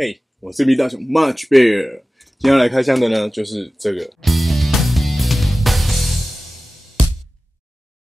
嘿，我是 B 大熊 Much Bear，今天来开箱的呢，就是这个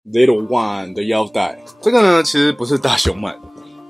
Little One 的腰带。这个呢，其实不是大熊买的，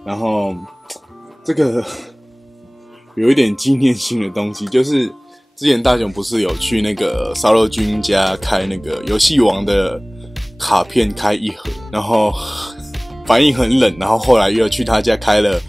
然后这个 有一点纪念性的东西，就是之前大熊不是有去那个烧肉君家开那个游戏王的卡片开一盒，然后反应很冷，然后后来又去他家开了。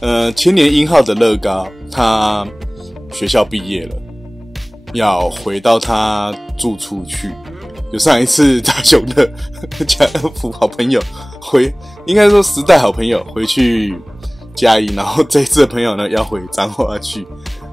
呃，千年鹰号的乐高，他学校毕业了，要回到他住处去。就上一次大雄的家乐福好朋友回，应该说时代好朋友回去嘉义，然后这一次的朋友呢要回彰化去。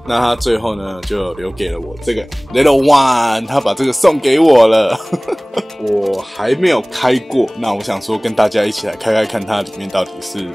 那他最后呢就留给了我这个 Little One，他把这个送给我了。我还没有开过，那我想说跟大家一起来开开看，它里面到底是。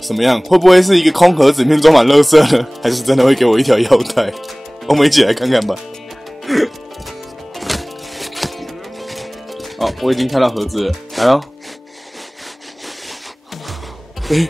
怎么样？会不会是一个空盒子里面装满垃圾呢？还是真的会给我一条腰带？我们一起来看看吧。好，我已经看到盒子了，来哦。哎，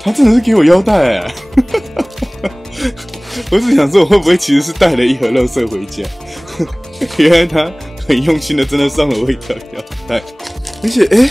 他真的是给我腰带哎！我只想说，我会不会其实是带了一盒垃圾回家？原来他很用心的，真的送了我一条腰带。而且，哎，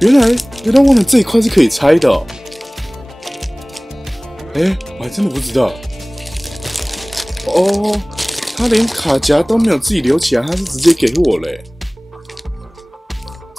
原来原来忘了这一块是可以拆的。哎，我还真的不知道。哦，他连卡夹都没有自己留起来，他是直接给我嘞，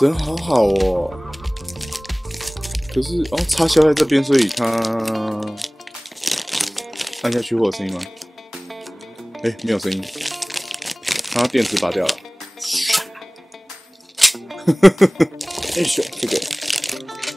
人好好哦。可是哦，插销在这边，所以他按下去会有声音吗？哎，没有声音。他电池拔掉了。哎咻，这个。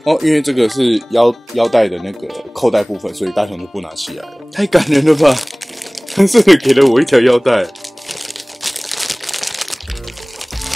哦，因为这个是腰腰带的那个扣带部分，所以大雄就不拿起来了。太感人了吧！真是，给了我一条腰带。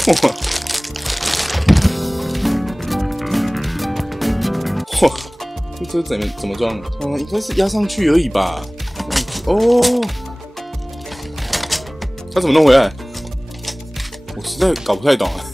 哇！哇！这怎么怎么装？嗯，应该是压上去而已吧。哦，他怎么弄回来？我实在搞不太懂啊。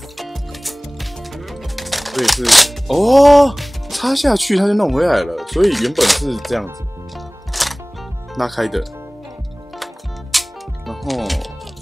这也是哦。插下去，它就弄回来了，所以原本是这样子拉开的，然后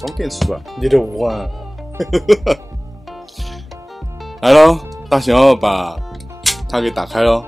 装电池吧。Little One，来喽，大熊要把它给打开喽。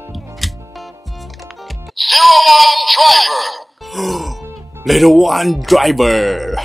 Little One Driver，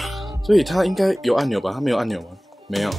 所以它应该有按钮吧？它没有按钮吗？没有。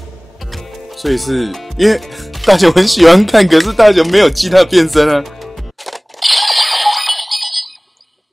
所以是因为大雄很喜欢看，可是大雄没有其他变身啊。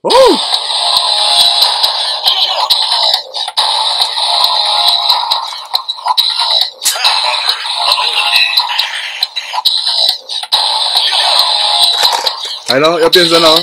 哦，来喽，要变身喽！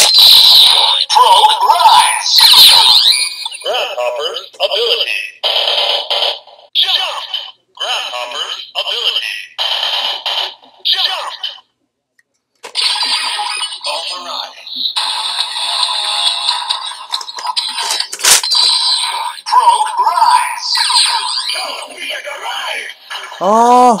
哦。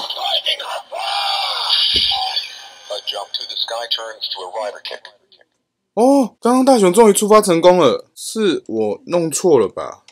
哦，刚刚大雄终于出发成功了，是我弄错了吧？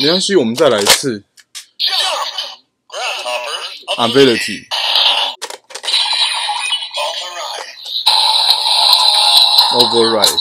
没关系，我们再来一次。Ability。Override。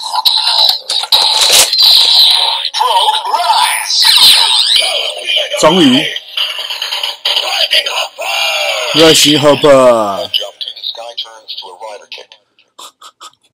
终于。热心好吧？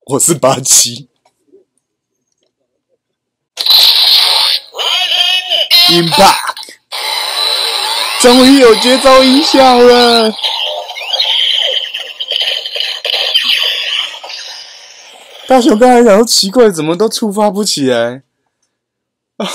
我是八七。Impact，终于有节奏音效了。大雄刚才想说奇怪，怎么都触发不起来啊？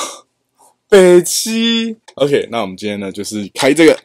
北七，OK，那我们今天呢，就是开这个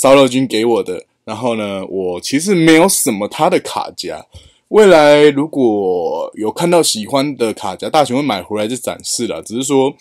烧肉君给我的。然后呢，我其实没有什么他的卡夹。未来如果有看到喜欢的卡夹，大雄会买回来就展示了。只是说。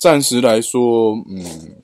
暂时来说，嗯，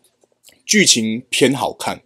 剧情偏好看，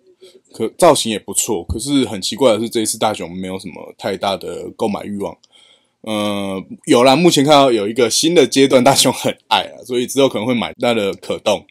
可造型也不错。可是很奇怪的是，这一次大雄没有什么太大的购买欲望。呃，有啦，目前看到有一个新的阶段，大雄很爱啊，所以之后可能会买它的可动。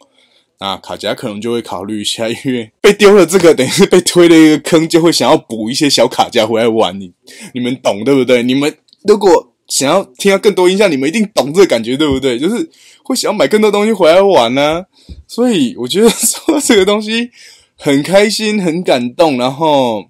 那卡夹可能就会考虑一下，因为被丢了这个，等于是被推了一个坑，就会想要补一些小卡夹回来玩。你你们懂对不对？你们如果想要听到更多音效，你们一定懂这个感觉对不对？就是会想要买更多东西回来玩呢。所以我觉得 说这个东西很开心，很感动，然后。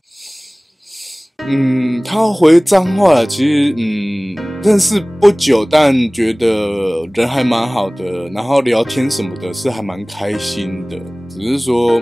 嗯，他回脏话了。其实，嗯，认识不久，但觉得人还蛮好的。然后聊天什么的，是还蛮开心的。只是说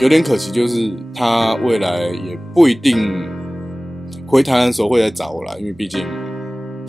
有点可惜，就是他未来也不一定回台湾的时候会来找我啦，因为毕竟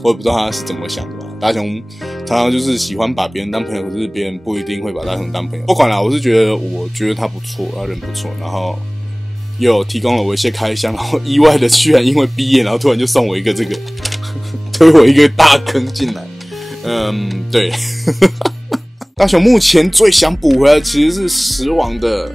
我也不知道他是怎么想的吧。大雄常常就是喜欢把别人当朋友，可是别人不一定会把大雄当朋友。不管啦，我是觉得，我觉得他不错，他人不错，然后。又提供了我一些开箱，然后意外的居然因为毕业，然后突然就送我一个这个，推我一个大坑进来。嗯，对。大雄目前最想补回来其实是十王的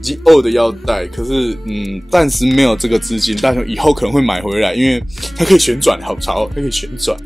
G O 的腰带，可是嗯，暂时没有这个资金。大雄以后可能会买回来，因为它可以旋转，好潮，它可以旋转。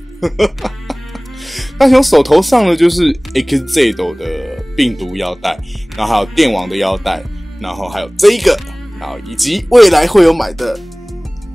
大雄手头上的就是 X Z 斗的病毒腰带，然后还有电网的腰带，然后还有这一个。好，以及未来会有买的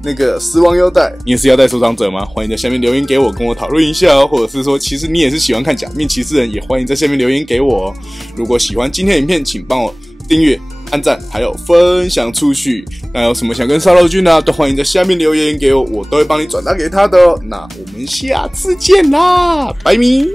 那个死亡腰带，你也是腰带收藏者吗？欢迎在下面留言给我，跟我讨论一下哦。或者是说，其实你也是喜欢看假面骑士人，也欢迎在下面留言给我。哦如果喜欢今天的影片，请帮我订阅、按赞，还有分享出去。那有什么想跟沙漏君呢？都欢迎在下面留言给我，我都会帮你转达给他的。那我们下次见啦，拜咪。